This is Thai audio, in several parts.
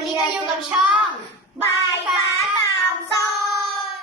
วันนี้เราอยู่กับช่องบายฟ้าตามซอย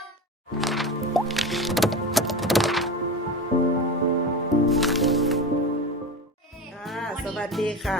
อ่าสวัสดีค่ะ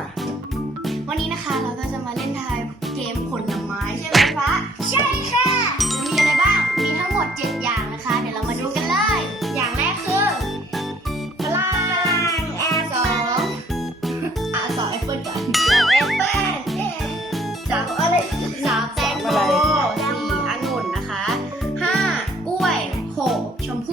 วันนี้นะคะเราก็จะมาเล่นทาย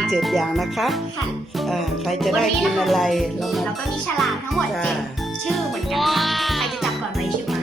มด้วยดนะมีคะเจ็ดอย่างนะคะค่ะอ่าใครจะได้กินอะไรเรานี่มาแล้วก็มีฉลากทั้งหมดจ้าเจ็ดชื่อเหมือนกันค่ะใครจะจับก่อนไปชื่อมา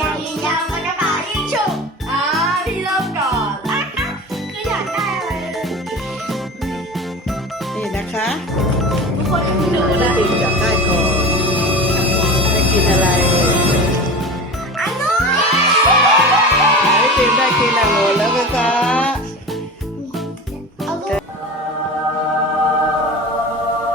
ยังยิงยาวมันจะมายิงฉุกอ่าพี่เริ่มก่อนอะอะคืออยากได้อะไรนี่นะคะทุกคนหนูได้นะกินจับได้ก่อน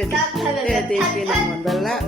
เป็นก็เธอเต้ตีกินอะไรหมดไปแล้ว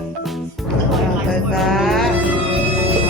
อ่าไฟฟ้า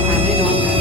อ่านให้น้องอ่าน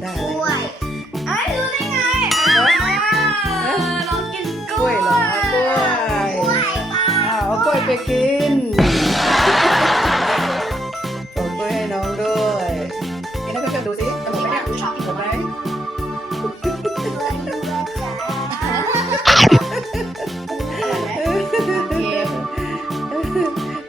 ได้อะไรกล้วยไอ้ยรู้ได้ไงอ่าน้องกินกกล้ล้ววยยเหรอกล้วยกล้วยป่ะอ้าวเอากล้วยไปกิน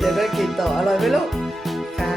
เดี๋ยวก็กินต่ออร่อยไหมลูก ค่ะ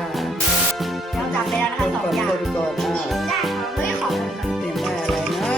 เราจับไปแล้วนะคคะนสองก่อนอย่างคนก่อนอ่าได้ค่ะเฮ้ยของอะไรก่อนเตรียมได้อะไรนะ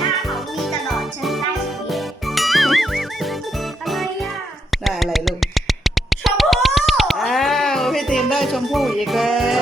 หน้าของมีตลอดฉันได้สิอะไรอะได้อะไรลูก ชมพู่อ้าวพี่เตรียมได้ชมพู่อีกแล้ว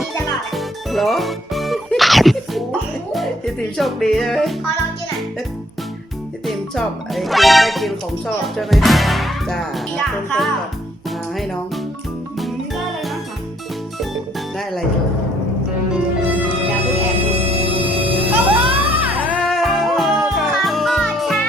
มีตลอดเหรอพี่เตรียมโชคดีใช่ไหมพอลองกินอะพี่เตรียมชอบไอ้กินได้กินของชอบใช่ไหมจ้าคนๆก่อนอ่า ให้น้อง ได้เลยนะคะได้อะไรลูกอย่าเพิ่งแอบดูข้าวโพดอ้าวข้าวข้าวโพโพดดค่ะ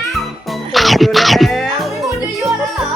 ของโปรดอยู่แล้วพี่พูดจะยั่วแล้วเหรอ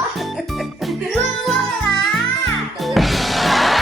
ยั่วละ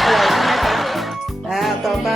อร่อยใช่ไหมคะอ่าต่อไป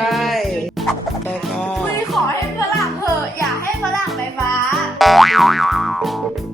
ต่อค่ะคุยขอให้ฝรั่งเถอะอย่าให้ฝรั่งไฟฟ้า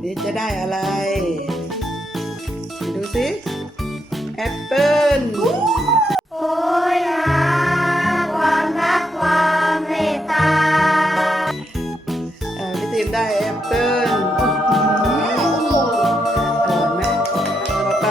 นี่จะได้อะไร ดูสิ แอปเปิ้ลโอ้ยนะความรักความเมตตาอ่าพี่ทีมได้แอปเปิ้ลโอ้โหอร่อยไหมต่อไป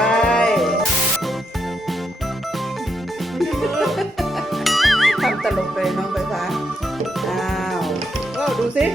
ทำตลกเลยน้องไฟฟ้าอ้าวก็ดูสิ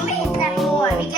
องไม่เห็นแตงโมอะพี่แก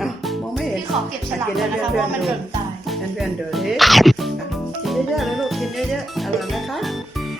อ้าวมองไม่เห็นพี่ขอเก็บฉลากก่อนนะคะเพราะว่ามันเกินตายเพื่อนเพื่อนๆดูดิอะกินเยอะๆเลยลูกกินเยอะๆอร่อยไหมคะ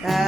อ่า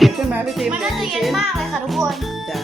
หยิบขึ้นมาพี่ทีมมันน่าจะเย็นมากเลยค่ะทุกคนจ้ะ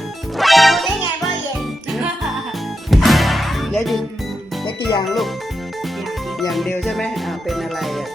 รู้ได้ไงว่าเย็นแล้วหยิบได้กี่อย่างลูกอย่างเดียวใช่ไหมอ่าเป็นอะไรอะ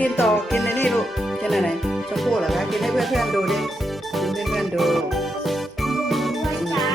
กินต่อกินในนี่ลูกกินไหนไหนชมพู่เหรอคะกินให้เพื่อนๆดูดิกินให้เพื่อนๆดูด้วยจ้า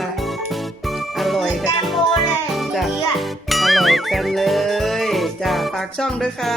ค่ะอร่อยแตกันงโมเลยเมื่อกี้อะอร่อยกันเลยจ้าฝากช่องด้วยค่ะ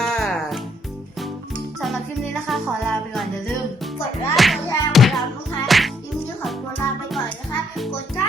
สำหรับคลิปนี้นะคะ ขอลาไปก่อนอย่าลืมกดไลค์กดแชร์กดติดตามทุกท่านยิ้มยิ้มขอตัวลาไปก่อนนะคะกดจ้าง